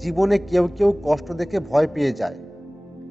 জীবনে কেউ কেউ কষ্ট দেখে ভয় পেয়ে যায়।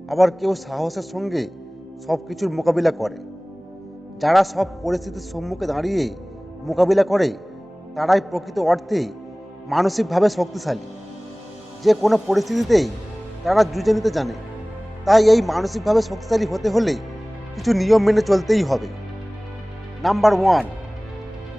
আবার কেউ সাহসের সঙ্গে সব কিছুর মোকাবিলা করে। যারা সব পরিস্থিতির সম্মুখে দাঁড়িয়ে মোকাবিলা করে, তারাই প্রকৃত অর্থে মানসিকভাবে শক্তিশালী। যে কোনো পরিস্থিতিতেই তারা জুঝে নিতে জানে। তাই এই মানসিকভাবে শক্তিশালী হতে হলে কিছু নিয়ম মেনে চলতেই হবে। নাম্বার ওয়ান,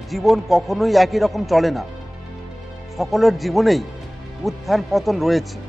জীবন কখনোই একই রকম চলে না। সকলের জীবনেই উত্থান পতন রয়েছে।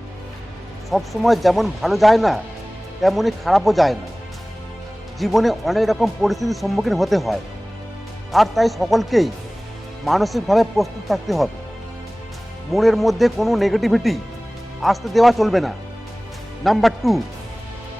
সবসময় যেমন ভালো যায় না তেমনই খারাপও যায় না। জীবনে অনেক রকম পরিস্থিতির সম্মুখীন হতে হয়। আর তাই সকলকেই মানসিকভাবে প্রস্তুত থাকতে হবে। মনের মধ্যে কোনো নেগেটিভিটি আসতে দেওয়া চলবে না। নাম্বার টু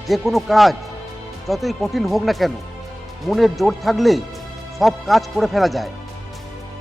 যে কোনো কাজ যতই কঠিন হোক না কেন, মনের জোর থাকলেই সব কাজ করে ফেলা যায়।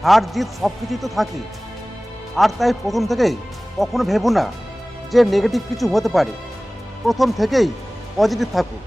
হার জিত সব কিছুই তো থাকে। আর তাই প্রথম থেকেই কখনো ভেবো না যে নেগেটিভ কিছু হতে পারে। প্রথম থেকেই পজিটিভ থাকো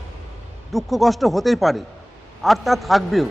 দুঃখ কষ্ট হতেই পারে, আর তা থাকবেও।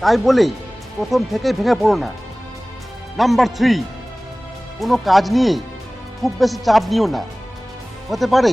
তাই বলেই প্রথম থেকেই ভেঙে পড়ো না। নাম্বার থ্রি কোনো কাজ নিয়ে খুব বেশি চাপ নিও না। হতে পারে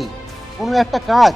কোনো একটা কাজ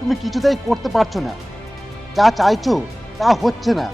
তুমি কিছুতেই করতে পারছ না। যা চাইছো তা হচ্ছে না।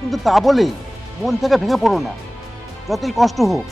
কিন্তু তা বলে মন থেকে ভেঙে পড়ো না। যতই কষ্ট হোক,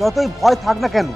যতই ভয় থাক না কেন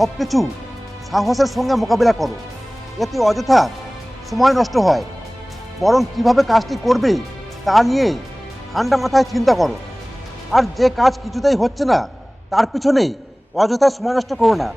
সব কিছু সাহসের সঙ্গে মোকাবিলা করো। এতে অযথা সময় নষ্ট হয়। বরং কীভাবে কাজটি করবে তা নিয়ে ঠান্ডা মাথায় চিন্তা করো। আর যে কাজ কিছুতেই হচ্ছে না, তার পিছনে অযথা সময় নষ্ট করো না।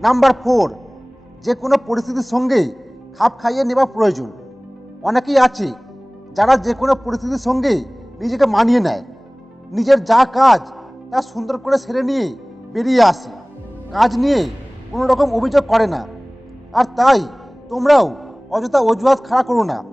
নাম্বার ফোর, যে কোনো পরিস্থিতির সঙ্গে খাপ খাইয়ে নেওয়া প্রয়োজন। অনেকেই আছে যারা যে কোনো পরিস্থিতির সঙ্গে নিজেকে মানিয়ে নেয়। নিজের যা কাজ তা সুন্দর করে সেরে নিয়ে বেরিয়ে আসে। কাজ নিয়ে কোনো রকম অভিযোগ করে না। আর তাই তোমরাও অযথা অজুহাত খাড়া করো না।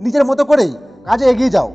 নিজের মতো করে কাজে এগিয়ে যাও।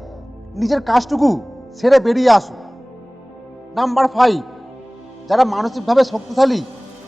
নিজের কাজটুকু সেরে বেরিয়ে আসো। নাম্বার ফাইভ, যারা মানসিকভাবে শক্তিশালী,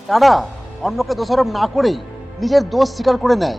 তারা অন্যকে দোষারোপ না করে নিজের দোষ স্বীকার করে নেয়।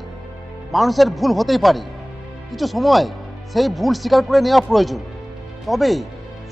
মানুষের ভুল হতেই পারে। কিছু সময় সেই ভুল স্বীকার করে নেওয়া প্রয়োজন। তবে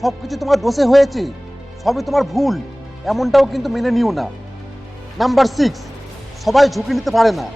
সব কিছু তোমার দোষে হয়েছে, সবই তোমার ভুল। এমনটাও কিন্তু মেনে নিও না। নাম্বার সিক্স সবাই ঝুঁকি নিতে পারে না।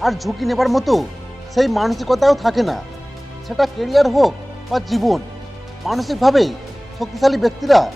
আর ঝুঁকি নেবার মতো সেই মানসিকতাও থাকে না। সেটা কেরিয়ার হোক বা জীবন, মানসিকভাবে শক্তিশালী ব্যক্তিরা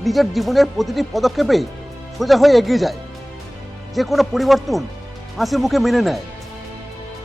নিজের জীবনের প্রতিটি পদক্ষেপে সোজা হয়ে এগিয়ে যায়। যে কোনো পরিবর্তন হাসি মুখে মেনে নেয়।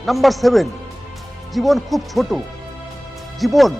নাম্বার সেভেন জীবন খুব ছোট। জীবন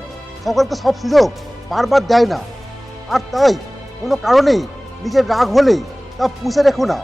সকলকে সব সুযোগ বারবার দেয় না। আর তাই কোনো কারণেই নিজের রাগ হলেই তা পুষে রেখো না।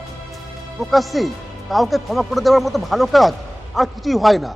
প্রকাশ্যে কাউকে ক্ষমা করে দেওয়ার মতো ভালো কাজ আর কিছুই হয় না।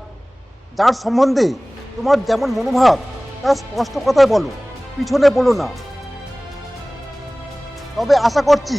যার সম্বন্ধে তোমার যেমন মনোভাব তা স্পষ্ট কথায় বলো, পিছনে বলো না। তবে আশা করছি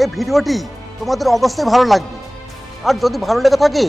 এই ভিডিওটি তোমাদের অবশ্যই ভালো লাগবে। আর যদি ভালো লেগে থাকে,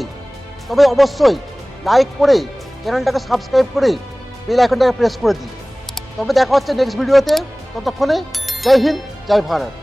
তবে অবশ্যই লাইক করে চ্যানেলটাকে সাবস্ক্রাইব করে বেল আইকনটাকে প্রেস করে দিই তবে দেখা হচ্ছে নেক্সট ভিডিওতে ততক্ষণে জয় হিন্দ, জয় ভারত।